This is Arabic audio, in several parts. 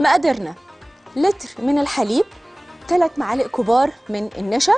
مقاديرنا لتر من الحليب 3 معالق كبار من النشا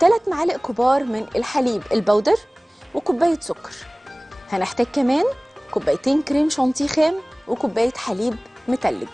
3 معالق كبار من الحليب البودر وكوباية سكر. هنحتاج كمان كوبايتين كريم شانتيه خام وكوباية حليب متلج.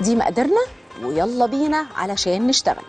دي مقاديرنا ويلا بينا علشان نشتغل.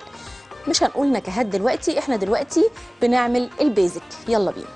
مش هنقول نكهات دلوقتي إحنا دلوقتي بنعمل البيزك. يلا بينا.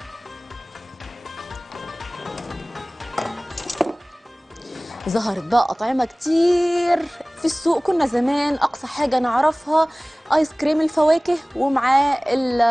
ظهرت بقى أطعمة كتير في السوق. كنا زمان أقصى حاجة نعرفها آيس كريم الفواكه ومعاه ال-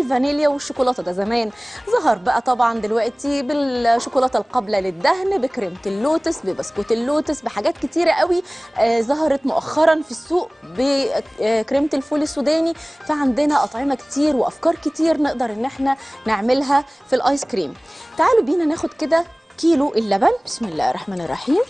الفانيليا والشوكولاتة. ده زمان ظهر بقى طبعا دلوقتي بالشوكولاتة القابلة للدهن بكريمة اللوتس ببسكوت اللوتس بحاجات كتيرة قوي. آه، ظهرت مؤخرا في السوق بكريمة الفول السوداني. فعندنا أطعمة كتير وأفكار كتير نقدر إن إحنا نعملها في الآيس كريم. تعالوا بينا ناخد كده كيلو اللبن. بسم الله الرحمن الرحيم.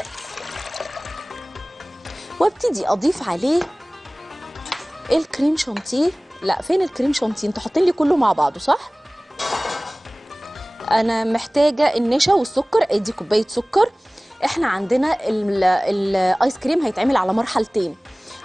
وابتدي أضيف عليه الكريم شانتيه. لا فين الكريم شانتيه؟ أنتوا حاطين لي كله مع بعضه صح؟ أنا محتاجة النشا والسكر. ادي كوباية سكر. إحنا عندنا ال- الآيس كريم هيتعمل على مرحلتين.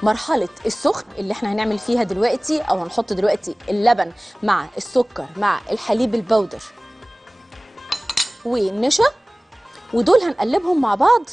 مرحلة السخن اللي إحنا هنعمل فيها دلوقتي أو هنحط دلوقتي اللبن مع السكر مع الحليب البودر والنشا ودول هنقلبهم مع بعض.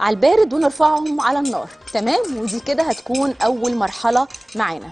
على البارد ونرفعهم على النار. تمام؟ ودي كده هتكون أول مرحلة معانا.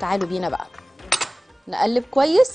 تعالوا بينا بقى. نقلب كويس.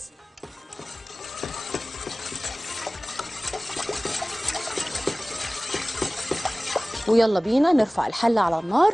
ويلا بينا نرفع الحلة على النار.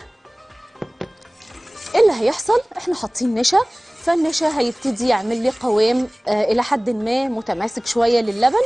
إيه اللي هيحصل؟ إحنا حاطين نشا. فالنشا هيبتدي يعمل لي قوام آه إلى حد ما متماسك شوية للبن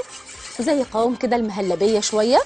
زي قوام كده المهلبية شوية.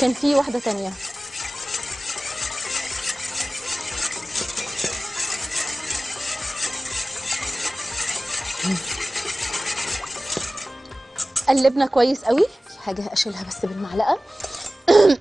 كان في واحدة تانية. قلبنا كويس قوي. في حاجة اشيلها بس بالمعلقة.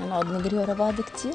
هنقعد نجري ورا بعض كتير.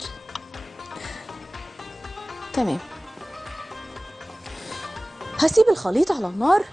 تمام. هسيب الخليط على النار.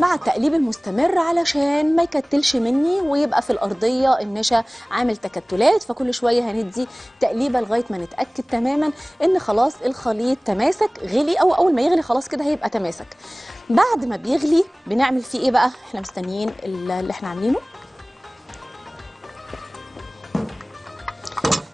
مع التقليب المستمر علشان ما يكتلش مني ويبقى في الأرضية النشا عامل تكتلات فكل شوية هندي تقليبة لغاية ما نتأكد تماما إن خلاص الخليط تماسك غلي أو أول ما يغلي خلاص كده هيبقى تماسك. بعد ما بيغلي بنعمل فيه إيه بقى؟ إحنا مستنيين اللي إحنا عاملينه.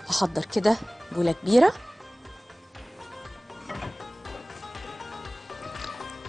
هحضر كده بوله كبيرة.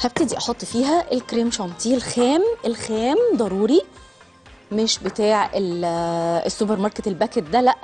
هبتدي أحط فيها الكريم شانتيه الخام الخام ضروري. مش بتاع ال- السوبر ماركت ال packet ده لأ.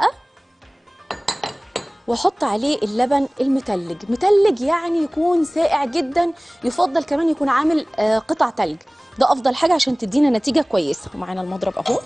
وأحط عليه اللبن المتلج. متلج يعني يكون ساقع جدا يفضل كمان يكون عامل آه، قطع تلج. ده أفضل حاجة عشان تدينا نتيجة كويسة. ومعانا المضرب أهو.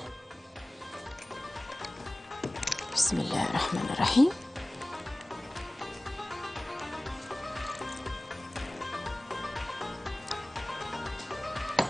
بسم الله الرحمن الرحيم.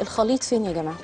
الخليط فين يا جماعة؟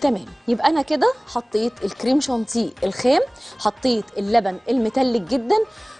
تمام يبقى أنا كده حطيت الكريم شانتيه الخام حطيت اللبن المتلج جدا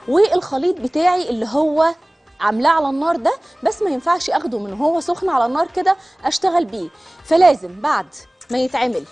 والخليط بتاعي اللي هو عاملاه على النار ده بس ما ينفعش أخده من هو سخن على النار كده أشتغل بيه. فلازم بعد ما يتعمل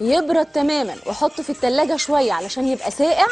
يبرد تماما واحطه في التلاجة شوية علشان يبقى ساقع.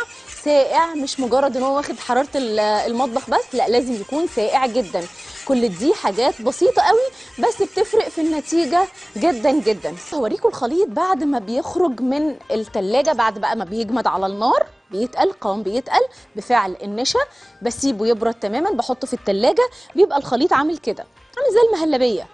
ساقع مش مجرد إن هو واخد حرارة ال- المطبخ بس لا لازم يكون ساقع جدا. كل دي حاجات بسيطة قوي بس بتفرق في النتيجة جدا جدا. هوريكم الخليط بعد ما بيخرج من التلاجة بعد بقى ما بيجمد على النار. بيتقل قوام بيتقل بفعل النشا بسيبه يبرد تماما بحطه في التلاجة. بيبقى الخليط عامل كده. عامل زي المهلبية.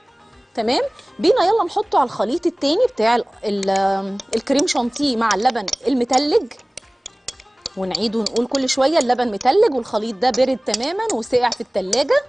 تمام؟ بينا يلا نحطه على الخليط التاني بتاع ال- ال- الكريم شانتيه مع اللبن المتلج. ونعيد ونقول كل شوية اللبن متلج والخليط ده برد تماما وسقع في التلاجة.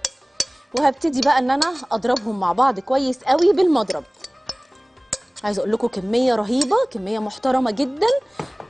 وهبتدي بقى إن أنا أضربهم مع بعض كويس قوي بالمضرب. عايزه أقول لكم كمية رهيبة كمية محترمة جدا.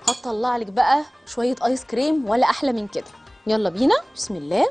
هتطلع لك بقى شوية آيس كريم ولا أحلى من كده. يلا بينا. بسم الله.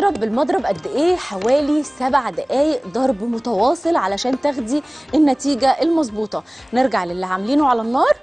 هنضرب بالمضرب قد إيه؟ حوالي سبع دقايق ضرب متواصل علشان تاخدي النتيجة المظبوطة. نرجع للي عاملينه على النار.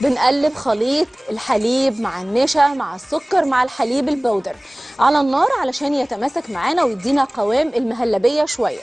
بنقلب خليط الحليب مع النشا مع السكر مع الحليب البودر على النار علشان يتماسك معانا ويدينا قوام المهلبية شوية.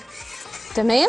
تمام؟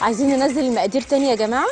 عايزين ننزل المقادير تاني يا جماعة؟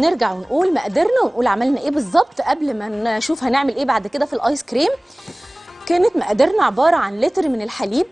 نرجع ونقول مقاديرنا ونقول عملنا إيه بالظبط قبل ما نشوف هنعمل إيه بعد كده في الآيس كريم. كانت مقاديرنا عبارة عن لتر من الحليب.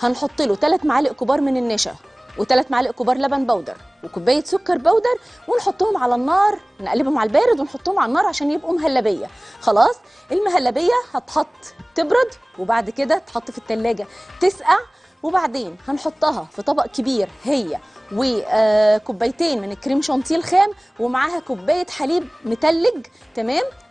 هنحط له 3 معالق كبار من النشا وثلاث معالق كبار لبن بودر وكوباية سكر بودر ونحطهم على النار نقلبهم على البارد ونحطهم على النار عشان يبقوا مهلبية. خلاص؟ المهلبية هتحط تبرد وبعد كده تحط في التلاجة تسقع وبعدين هنحطها في طبق كبير هي وكوبايتين من الكريم شانتيه الخام ومعاها كوباية حليب متلج تمام؟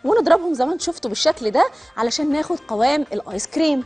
ونضربهم زي ما أنتم شفتوا بالشكل ده علشان ناخد قوام الآيس كريم.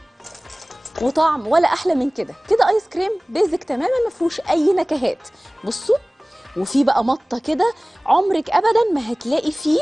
وطعم ولا أحلى من كده. كده آيس كريم بيزك تماما ما فيهوش أي نكهات. بصوا وفي بقى مطة كده عمرك ابدا ما هتلاقي فيه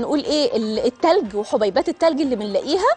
نقول إيه ال- التلج وحبيبات التلج اللي بنلاقيها.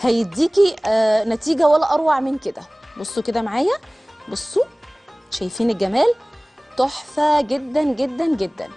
هيديكي آه نتيجة ولا أروع من كده. بصوا كده معايا. بصوا شايفين الجمال؟ تحفة جدا جدا جدا.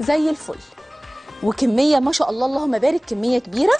زي الفل. وكمية ما شاء الله اللهم بارك كمية كبيرة.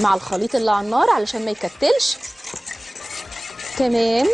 مع الخليط اللي على النار علشان ما يكتلش. تمام.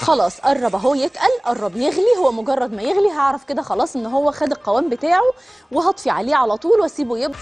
خلاص قرب اهو يتقل قرب يغلي. هو مجرد ما يغلي هعرف كده خلاص ان هو خد القوام بتاعه وهطفي عليه على طول واسيبه يبرد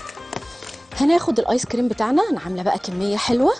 هناخد الايس كريم بتاعنا أنا عاملة بقى كمية حلوة.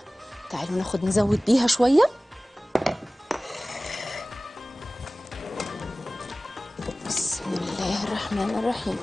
تعالوا ناخد نزود بيها شوية. بسم الله الرحمن الرحيم.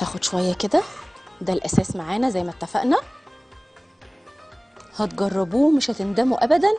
هاخد شوية كده. ده الأساس معانا زي ما اتفقنا. هتجربوه مش هتندموا ابدا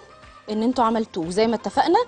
إن أنتوا عملتوه. زي ما اتفقنا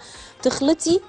تخلطي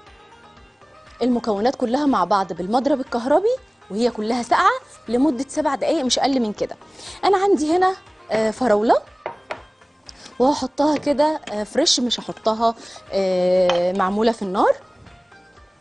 المكونات كلها مع بعض بالمضرب الكهربي وهي كلها ساقعة لمدة سبع دقائق مش أقل من كده. أنا عندي هنا آه، فراولة وهحطها كده آه، فريش مش هحطها آه، معمولة في النار.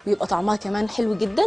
بيبقى طعمها كمان حلو جدا.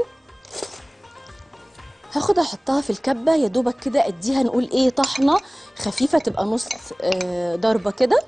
هاخد احطها في الكبة يا دوبك كده أديها نقول إيه طحنة خفيفة تبقى نص آه، ضربة كده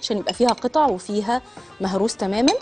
عشان يبقى فيها قطع وفيها مهروس تماما.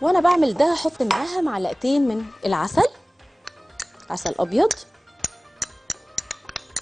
وأنا بعمل ده هحط معاها معلقتين من العسل عسل أبيض.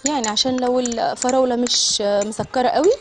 يعني عشان لو الفراولة مش مسكرة قوي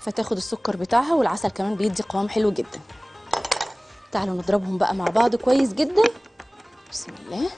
فتاخد السكر بتاعها والعسل كمان بيدي قوام حلو جدا. تعالوا نضربهم بقى مع بعض كويس جدا. بسم الله.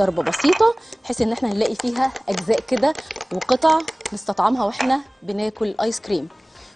ضربة بسيطة بحيث إن إحنا نلاقي فيها أجزاء كده وقطع نستطعمها وإحنا بناكل ايس كريم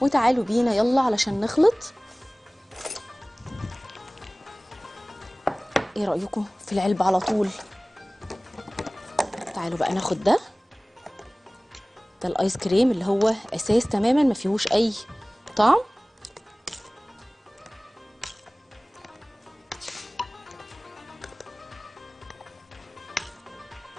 وتعالوا بينا يلا علشان نخلط. إيه رأيكم في العلبة على طول؟ تعالوا بقى ناخد ده. ده الايس كريم اللي هو أساس تماما ما فيهوش أي طعم.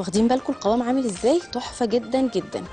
واخدين بالكم القوام عامل إزاي؟ تحفة جدا جدا.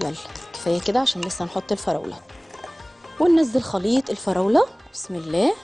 يلا كفاية كده عشان لسه نحط الفراولة. وننزل خليط الفراولة. بسم الله.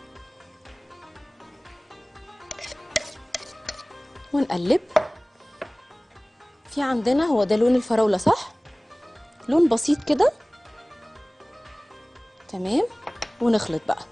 ونقلب. في عندنا هو ده لون الفراولة صح؟ لون بسيط كده. تمام. ونخلط بقى.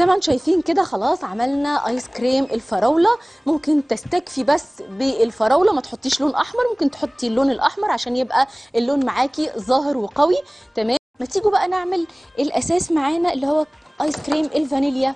زي ما أنتم شايفين كده خلاص عملنا ايس كريم الفراولة. ممكن تستكفي بس بالفراولة ما تحطيش لون أحمر ممكن تحطي اللون الأحمر عشان يبقى اللون معاكي ظاهر وقوي. تمام؟ ما تيجوا بقى نعمل الأساس معانا اللي هو ايس كريم الفانيليا.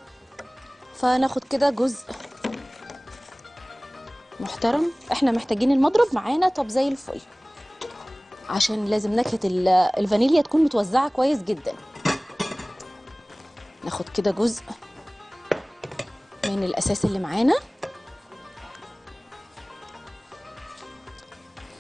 فناخد كده جزء محترم. إحنا محتاجين المضرب معانا. طب زي الفل. عشان لازم نكهة ال- الفانيليا تكون متوزعة كويس جدا. ناخد كده جزء من الأساس اللي معانا.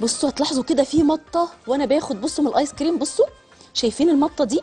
بصوا هتلاحظوا كده في مطة وأنا باخد بصوا من الآيس كريم بصوا شايفين المطة دي؟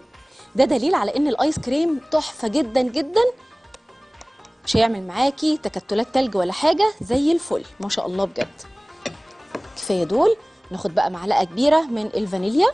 ده دليل على إن الآيس كريم تحفة جدا جدا. مش هيعمل معاكي تكتلات تلج ولا حاجة زي الفل ما شاء الله بجد. كفاية دول. ناخد بقى معلقة كبيرة من الفانيليا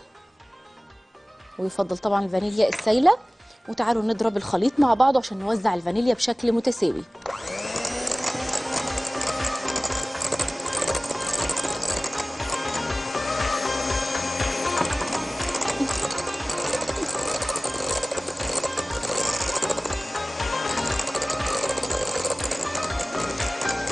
ويفضل طبعا الفانيليا السايلة. وتعالوا نضرب الخليط مع بعض عشان نوزع الفانيليا بشكل متساوي.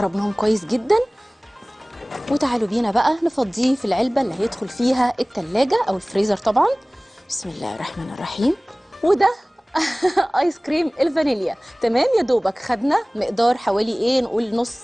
ضربناهم كويس جدا. وتعالوا بينا بقى نفضيه في العلبة اللي هيدخل فيها التلاجة أو الفريزر طبعا. بسم الله الرحمن الرحيم. وده آيس كريم الفانيليا. تمام يا دوبك خدنا مقدار حوالي إيه؟ نقول نص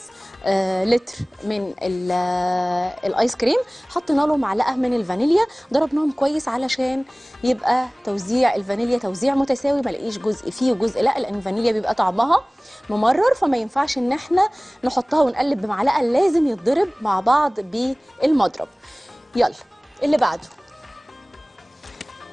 لتر من آه، الايس كريم. حطينا له معلقة من الفانيليا. ضربناهم كويس علشان يبقى توزيع الفانيليا توزيع متساوي ما الاقيش جزء فيه وجزء لا. لأن الفانيليا بيبقى طعمها ممرر فما ينفعش إن إحنا نحطها ونقلب بمعلقة. لازم يتضرب مع بعض بالمضرب. يلا اللي بعده.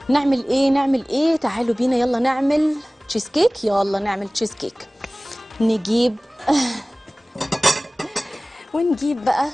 نعمل إيه؟ نعمل إيه؟ تعالوا بينا يلا نعمل تشيز كيك يلا نعمل تشيز كيك نجيب ونجيب بقى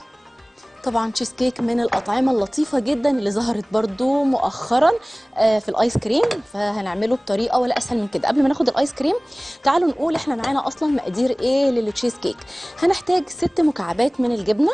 طبعا تشيز كيك من الأطعمة اللطيفة جدا اللي ظهرت برضو مؤخرا آه، في ال ice cream. فهنعمله بطريقة ولا أسهل من كده. قبل ما ناخد ال ice cream تعالوا نقول إحنا معانا أصلا مقادير إيه للتشيز كيك هنحتاج ست مكعبات من الجبنة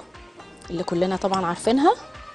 اللي كلنا طبعا عارفينها.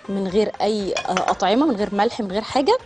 من غير أي آه، أطعمة من غير ملح من غير حاجة.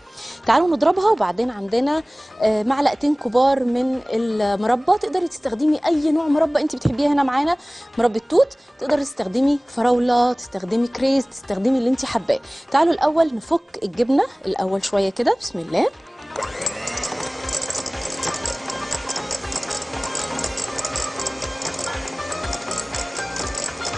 تعالوا نضربها وبعدين عندنا آه، معلقتين كبار من المربى. تقدري تستخدمي أي نوع مربى انت بتحبيها هنا معانا. مربى توت تقدري تستخدمي فراولة تستخدمي كريز تستخدمي اللي انت حباه. تعالوا الأول نفك الجبنة الأول شوية كده. بسم الله.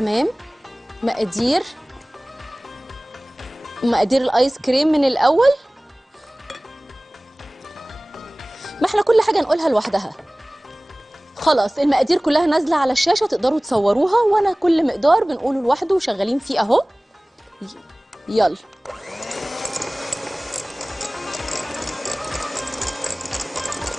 تمام. مقادير. مقادير الايس كريم من الأول. ما إحنا كل حاجة نقولها لوحدها. خلاص المقادير كلها نازلة على الشاشة تقدروا تصوروها وأنا كل مقدار بنقوله لوحده وشغالين فيه أهو. يلا.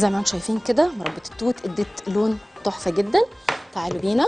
زي ما أنتم شايفين كده مربى التوت ادت لون تحفة جدا. تعالوا بينا.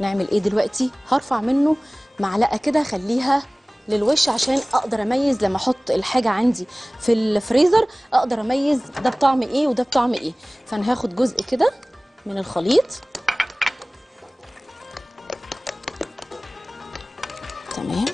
نعمل إيه دلوقتي؟ هرفع منه معلقة كده اخليها للوش عشان أقدر اميز لما أحط الحاجة عندي في الفريزر أقدر اميز ده بطعم إيه وده بطعم إيه. فانا هاخد جزء كده من الخليط. تمام.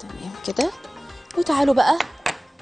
تمام كده. وتعالوا بقى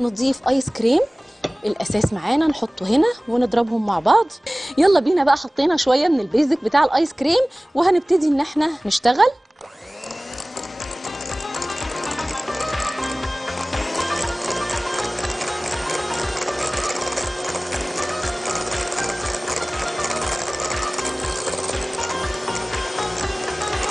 نضيف ايس كريم الأساس معانا نحطه هنا ونضربهم مع بعض. يلا بينا بقى حطينا شوية من البيزك بتاع الآيس كريم وهنبتدي إن إحنا نشتغل.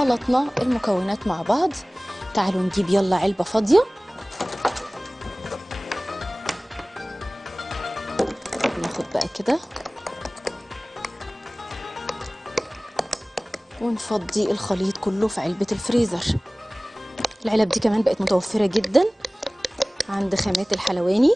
خلطنا المكونات مع بعض. تعالوا نجيب يلا علبة فاضية. ناخد بقى كده. ونفضي الخليط كله في علبة الفريزر. العلب دي كمان بقت متوفرة جدا عند خامات الحلواني.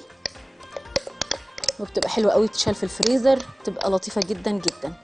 وبتبقى حلوة قوي تتشال في الفريزر بتبقى لطيفة جدا جدا.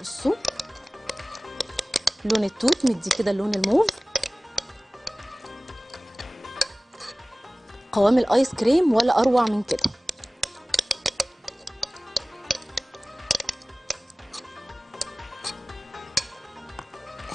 بصوا. لون التوت مدي كده اللون الموف. قوام ال ice cream ولا أروع من كده.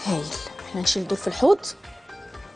هايل. إحنا نشيل دول في الحوض.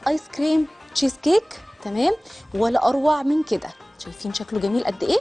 ice cream cheesecake تمام؟ ولا أروع من كده. شايفين شكله جميل قد إيه؟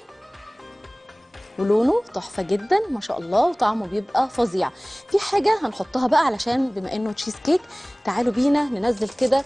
ولونه تحفة جدا ما شاء الله وطعمه بيبقى فظيع. في حاجة هنحطها بقى علشان بما إنه تشيز كيك تعالوا بينا ننزل كده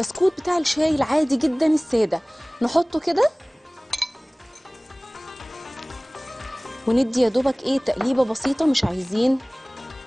بسكوت بتاع الشاي العادي جدا السادة. نحطه كده. وندي يا دوبك إيه تقليبة بسيطة مش عايزين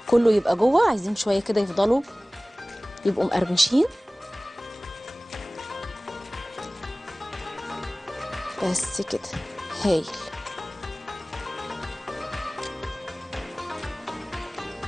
كله يبقى جوه عايزين شوية كده يفضلوا يبقوا مقرمشين. بس كده. هايل.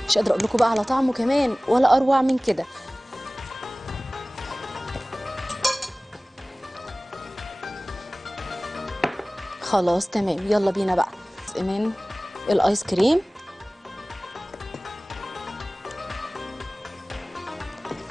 مش قادرة أقول لكم بقى على طعمه كمان ولا أروع من كده. خلاص تمام. يلا بينا بقى. من الآيس كريم.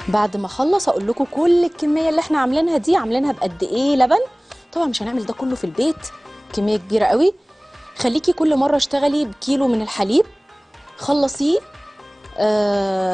بعد ما أخلص أقول لكم كل الكمية اللي إحنا عاملينها دي عاملينها بقد إيه؟ لبن. طبعا مش هنعمل ده كله في البيت. كمية كبيرة قوي. خليكي كل مرة اشتغلي بكيلو من الحليب. خلصيه.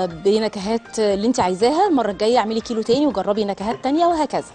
بنكهات اللي انت عايزاها المرة الجاية اعملي كيلو تاني وجربي نكهات تانية وهكذا.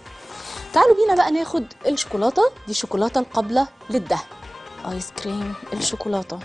تعالوا بينا بقى ناخد الشوكولاتة دي شوكولاته القابلة للدهن آيس كريم الشوكولاتة.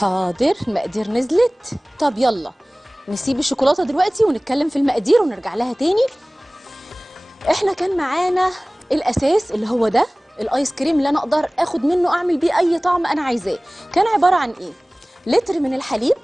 حاضر المقادير نزلت. طب يلا نسيب الشوكولاتة دلوقتي ونتكلم في المقادير ونرجع لها تاني. إحنا كان معانا الأساس اللي هو ده الآيس كريم اللي أنا أقدر آخد منه أعمل بيه أي طعم أنا عايزاه. كان عبارة عن إيه؟ لتر من الحليب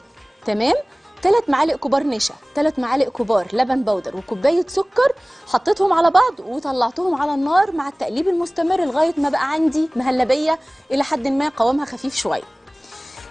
تمام؟ ثلاث معالق كبار نشا ثلاث معالق كبار لبن بودر وكوباية سكر حطيتهم على بعض وطلعتهم على النار مع التقليب المستمر لغاية ما بقى عندي مهلبية إلى حد ما قوامها خفيف شوية.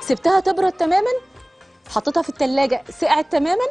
سبتها تبرد تماما حطيتها في التلاجة سقعت تماما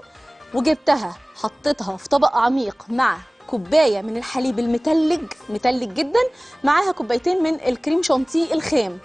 وجبتها حطيتها في طبق عميق مع كوباية من الحليب المتلج متلج جدا معاها كوبايتين من الكريم شانتيه الخام.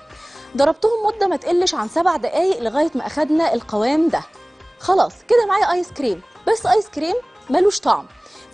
ضربتهم مدة ما تقلش عن سبع دقايق لغاية ما أخدنا القوام ده. خلاص كده معايا آيس كريم. بس آيس كريم ملوش طعم.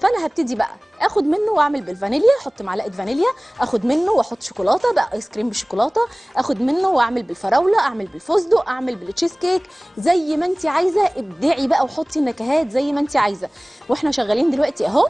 فأنا هبتدي بقى. آخد منه وأعمل بالفانيليا أحط معلقة فانيليا آخد منه وأحط شوكولاتة بقى ice cream بالشوكولاته آخد منه وأعمل بالفراولة أعمل بالفستق أعمل بالتشيز كيك زي ما انت عايزة. ابدعي بقى وحطي النكهات زي ما انت عايزة. وإحنا شغالين دلوقتي أهو.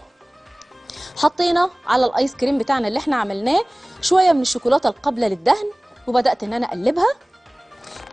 حطينا على ال ice cream بتاعنا اللي إحنا عملناه شوية من الشوكولاتة القابلة للدهن وبدأت إن أنا أقلبها.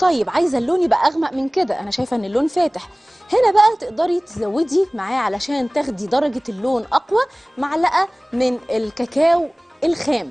طيب عايزة اللون يبقى أغمق من كده. أنا شايفة إن اللون فاتح. هنا بقى تقدري تزودي معاه علشان تاخدي درجة اللون أقوى معلقة من الكاكاو الخام.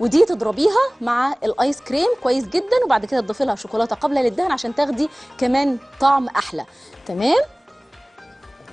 ودي تضربيها مع الآيس كريم كويس جدا وبعد كده تضيفي لها شوكولاتة قابلة للدهن عشان تاخدي كمان طعم أحلى. تمام؟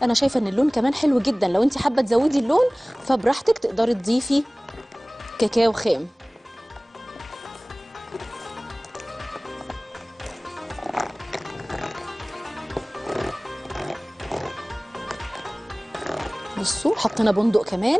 أنا شايفة ان اللون كمان حلو جدا. لو انت حابة تزودي اللون فبراحتك تقدري تضيفي كاكاو خام. بصوا حطينا بندق كمان.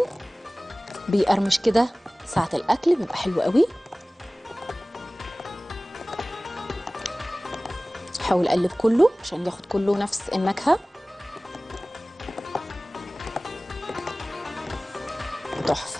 بيقرمش كده ساعة الأكل بيبقى حلو قوي. حاول أقلب كله عشان ياخد كله نفس النكهة. تحفة.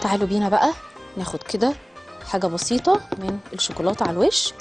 تعالوا بينا بقى ناخد كده حاجة بسيطة من الشوكولاتة على الوش.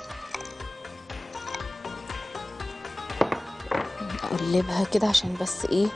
نقلبها كده عشان بس إيه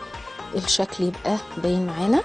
الشكل يبقى باين معانا.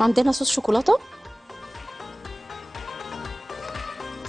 عندنا صوص شوكولاتة.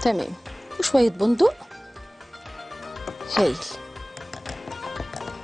تمام. وشوية بندق. هايل.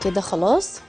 كده خلاص.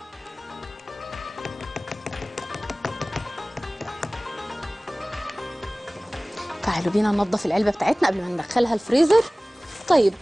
تعالوا بينا ننضف العلبة بتاعتنا قبل ما ندخلها الفريزر. طيب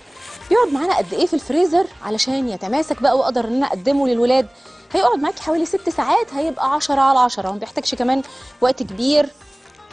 بيقعد معانا قد إيه في الفريزر؟ علشان يتماسك بقى وأقدر إن أنا أقدمه للولاد. هيقعد معاكي حوالي ست ساعات هيبقى عشرة على عشرة. وما بيحتاجش كمان وقت كبير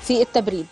في التبريد.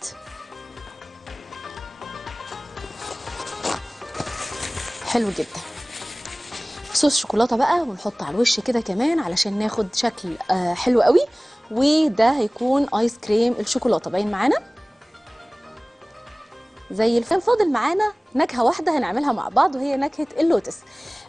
حلو جدا. صوص شوكولاتة بقى ونحط على الوش كده كمان علشان ناخد شكل آه حلو قوي. وده هيكون ice cream الشوكولاتة. باين معانا؟ زي الفل. فاضل معانا نكهة واحدة هنعملها مع بعض وهي نكهة اللوتس.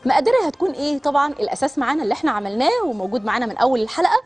مقاديرها هتكون إيه؟ طبعا الأساس معانا اللي إحنا عملناه وموجود معانا من أول الحلقة.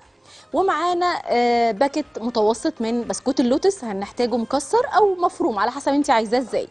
ومعانا آه، packet متوسط من بسكوت اللوتس. هنحتاجه مكسر أو مفروم على حسب انت عايزاه إزاي.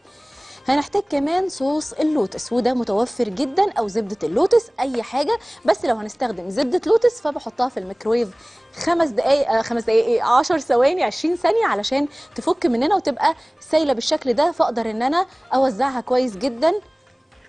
هنحتاج كمان sauce ال Lotus وده متوفر جدا أو زبدة اللوتس أي حاجة. بس لو هنستخدم زبدة لوتس فبحطها في الميكرويف خمس دقائق آه، خمس دقائق إيه 10 ثواني 20 ثانية علشان تفك مننا وتبقى سايلة بالشكل ده. فأقدر إن أنا أوزعها كويس جدا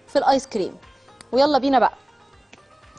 في ال ice cream. ويلا بينا بقى.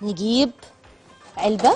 نجيب علبة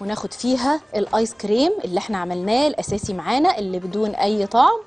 وناخد فيها ال ice cream اللي إحنا عملناه الأساسي معانا اللي بدون أي طعم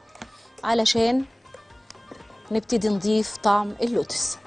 علشان نبتدي نضيف طعم اللوتس.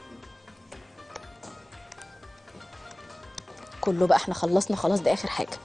كله بقى إحنا خلصنا خلاص ده آخر حاجة.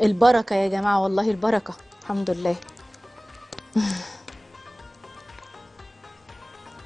البركة يا جماعة والله البركة الحمد لله.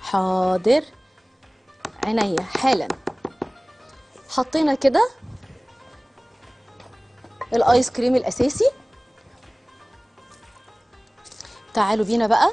حاضر. عينيا حالا. حطينا كده الايس كريم الاساسي. تعالوا بينا بقى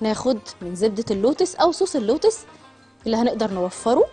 ناخد من زبدة اللوتس أو sauce ال Lotus اللي هنقدر نوفره.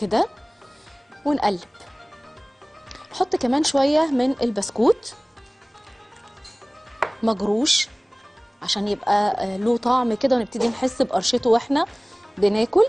كده ونقلب. نحط كمان شوية من البسكوت. مجروش عشان يبقى له طعم كده ونبتدي نحس بقرشته وإحنا بناكل.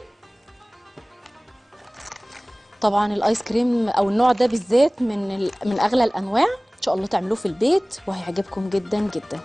طبعا الآيس كريم أو النوع ده بالذات من من أغلى الأنواع. إن شاء الله تعملوه في البيت وهيعجبكم جدا جدا.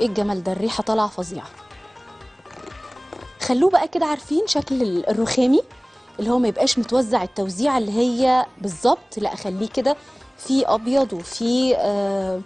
إيه الجمال ده؟ الريحة طالعة فظيعة. خلوه بقى كده عارفين شكل ال- الرخامي اللي هو ما يبقاش متوزع التوزيعه اللي هي بالظبط لا اخليه كده في أبيض وفي آه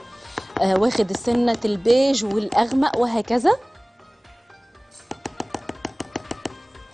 آه واخد السنة البيج والأغمق وهكذا.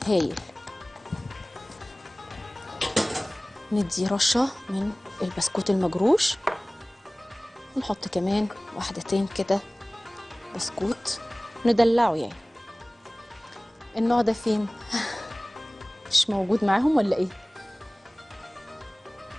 هايل. ندي رشة من البسكوت المجروش ونحط كمان واحدتين كده بسكوت ندلعه يعني. النوع ده فين؟ مش موجود معاهم ولا إيه؟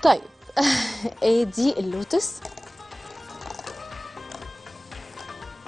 طيب إيه اللوتس.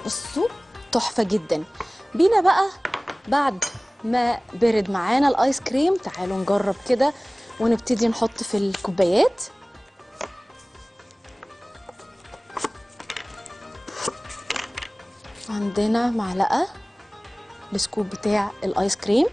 بصوا تحفة جدا. بينا بقى بعد ما برد معانا الآيس كريم تعالوا نجرب كده. ونبتدي نحط في الكوبايات. عندنا معلقة السكوب بتاع الآيس كريم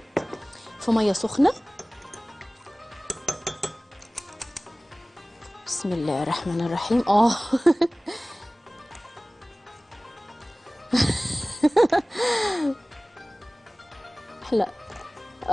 في مية سخنة. بسم الله الرحمن الرحيم. آه.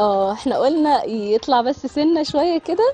آه إحنا قلنا يطلع بس سنة شوية كده.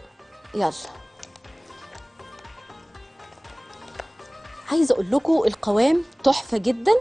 يلا. عايزة أقول لكم القوام تحفة جدا.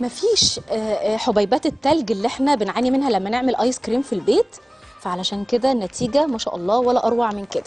مفيش آه، آه، حبيبات التلج اللي إحنا بنعاني منها لما نعمل ايس كريم في البيت. فعلشان كده النتيجة ما شاء الله ولا أروع من كده.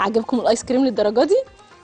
عجبكم ال ice cream للدرجة دي؟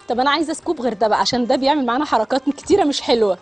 طب أنا عايزة scoop غير ده بقى عشان ده بيعمل معانا حركات كتيرة مش حلوة.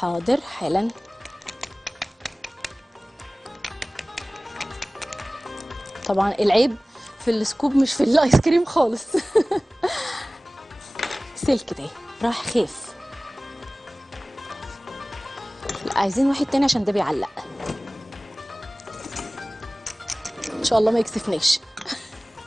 حاضر حالا. طبعا العيب في ال scoop مش في ال ice cream خالص. سلك ده راح لا عايزين واحد تاني عشان ده بيعلق. إن شاء الله ما يكسفناش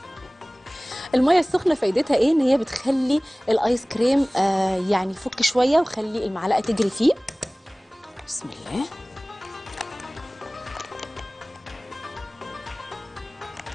المية السخنة فايدتها إيه؟ إن هي بتخلي الآيس كريم آه يعني يفك شوية وخلي المعلقة تجري فيه. بسم الله.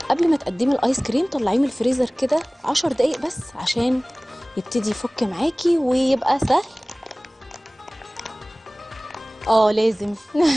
قبل ما تقدمي الآيس كريم طلعيه من الفريزر كده 10 دقايق بس عشان يبتدي يفك معاكي ويبقى سهل. آه لازم.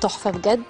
تحفة بجد.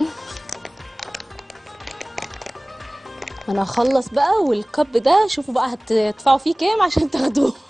أنا هخلص بقى والكب ده شوفوا بقى هتدفعوا فيه كام عشان تاخدوه.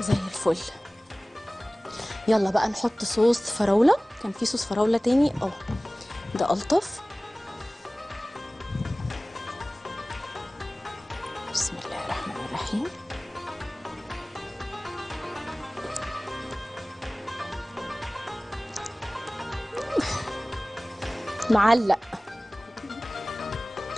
زي الفل. يلا بقى نحط صوص فراولة. كان في صوص فراولة تاني. آه ده ألطف. بسم الله الرحمن الرحيم. معلق.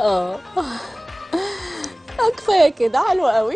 آه كفاية كده حلو قوي.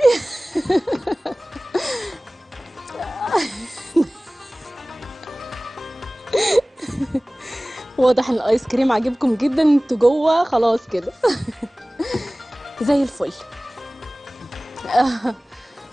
واضح إن الآيس كريم عاجبكم جدا أنتوا جوه خلاص كده. زي الفل.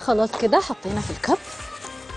خلاص كده حطينا في الكب.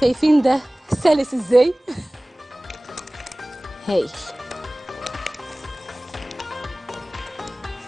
شايفين ده سلس إزاي؟ هايل.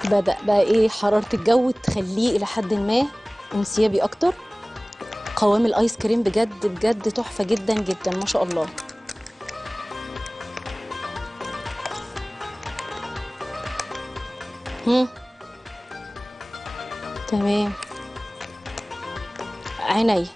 بدأ بقى إيه حرارة الجو تخليه إلى حد ما انسيابي أكتر. قوام الآيس كريم بجد بجد تحفة جدا جدا ما شاء الله. تمام. عيني.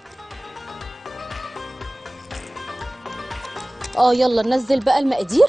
آه يلا ننزل بقى المقادير.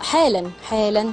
حالا حالا.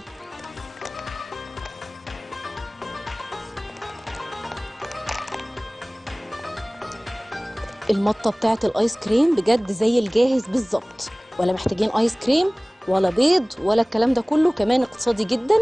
المطة بتاعة الآيس كريم بجد زي الجاهز بالظبط. ولا محتاجين آيس كريم ولا بيض ولا الكلام ده كله كمان اقتصادي جدا.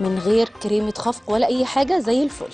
من غير كريمة خفق ولا أي حاجة زي الفل.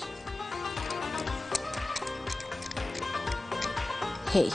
هايل.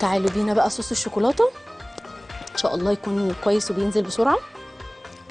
تعالوا بينا بقى صوص الشوكولاتة. إن شاء الله يكون كويس وبينزل بسرعة.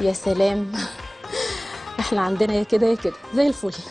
يا سلام. إحنا عندنا يا كده يا كده. زي الفل.